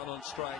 down on strike.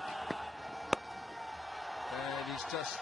And he's just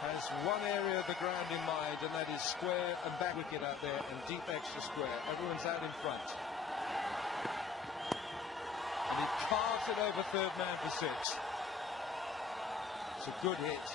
has one area of the ground in mind, and that is square and back wicket out there, and deep extra square. Everyone's out in front. And he carves it over third man for six. It's a good hit.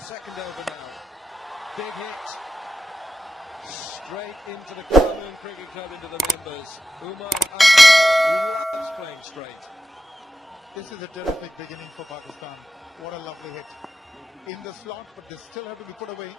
Second over now. Big hit. Straight into the Cumberland Cricket Club, into the members. Umar playing straight. This is a terrific beginning for Pakistan. What a lovely hit. In the slot, but they still have to be put away.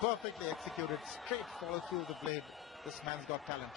Perfectly executed. Straight follow through the blade. This man's got talent.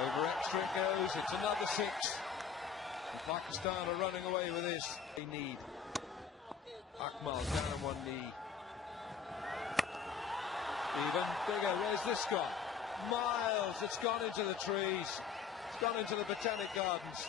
Over extra it goes. It's another six. And Pakistan are running away with this. They need. Akmal down on one knee. Even bigger. Where's this gone? Miles. It's gone into the trees. It's gone into the Botanic Gardens.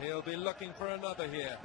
He'll be looking for another here.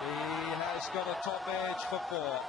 He has got a top edge for four.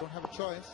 Don't have a choice.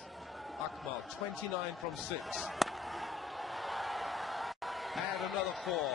Akmal, 29 from six. Add another four.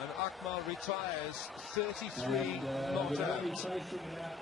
And Akmal retires 33 uh, not out.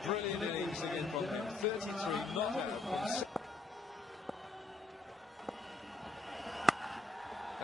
Brilliant innings again from him. 33 not out from six.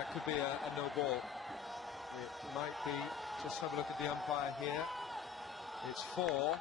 That could be a, a no ball. It might be. Just have a look at the umpire here. It's four.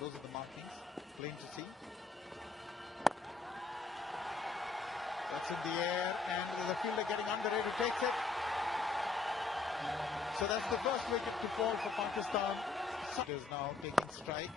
Those are the markings. Plain to see. That's in the air, and the fielder getting under it who takes it. So that's the first wicket to fall for Pakistan. It is now taking strike.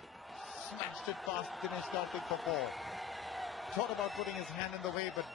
Smashed it past Dinesh Karthik for four. Thought about putting his hand in the way, but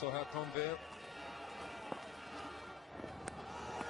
Sohail Tanvir.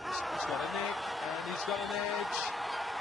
He's, he's got a nick, and he's got an edge,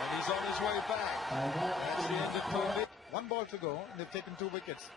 and he's on his way back. That's the end of one ball to go, and they've taken two wickets.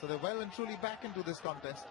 So they're well and truly back into this contest.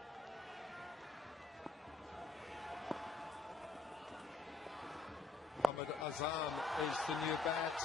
Muhammad Azam is the new bat,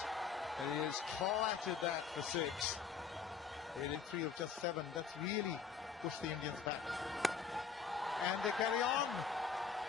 and he has clattered that for six. And three of just seven. That's really pushed the Indians back. And they carry on.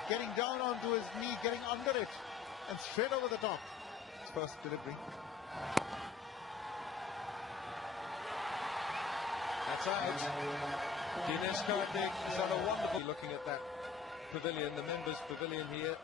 Getting down onto his knee, getting under it. And straight over the top. His first delivery. That's out. Dinesh Karthik has had a wonderful looking at that pavilion, the members' pavilion here.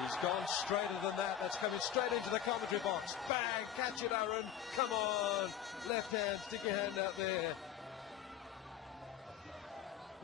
He's gone straighter than that. That's coming straight into the commentary box. Bang! Catch it, Aaron. Come on. Left hand. Stick your hand out there.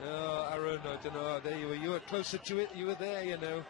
Oh, Aaron, I don't know. There you were. You were closer to it. You were there, you know.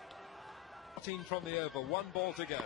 14 from the over. One ball to go.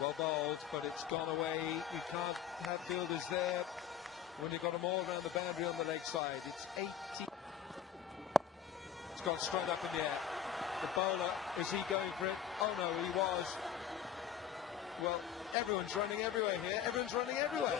Well bowled, but it's gone away. You can't have fielders there when you've got them all around the boundary on the leg side. It's 80. It's gone straight up in the air. The bowler, is he going for it? Oh no, he was. Well, everyone's running everywhere here. Everyone's running everywhere.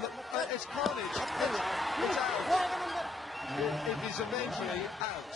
The, uh, it's carnage. It's, it's out. It, is eventually out.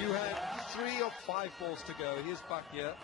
You had three or five balls to go. Here's Bakia.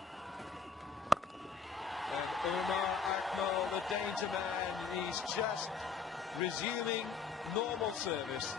And Umar Akmal, the danger man, he's just resuming normal service.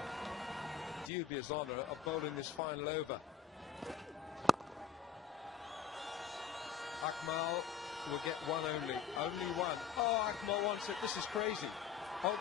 Dubious honour of bowling this final over. Akmal will get one only. Only one. Oh, Akmal wants it. This is crazy. Oh,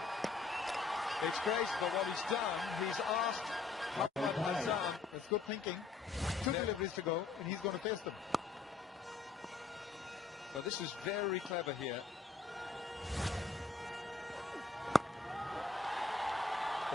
it's crazy, but what he's done, he's asked Muhammad Azam. That's good thinking. Two No. deliveries to go, and he's going to face them. So this is very clever here.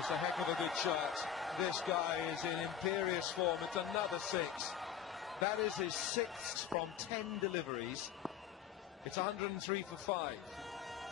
It's a heck of a good shot. This guy is in imperious form. It's another six. That is his sixth from 10 deliveries. It's 103 for five.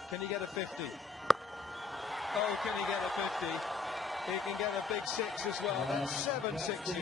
Can he get a 50? Oh, can he get a 50? He can get a big six as well. That's seven sixes.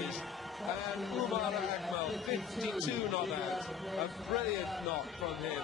And Umar Akmal, 52 not out. A brilliant knock from him.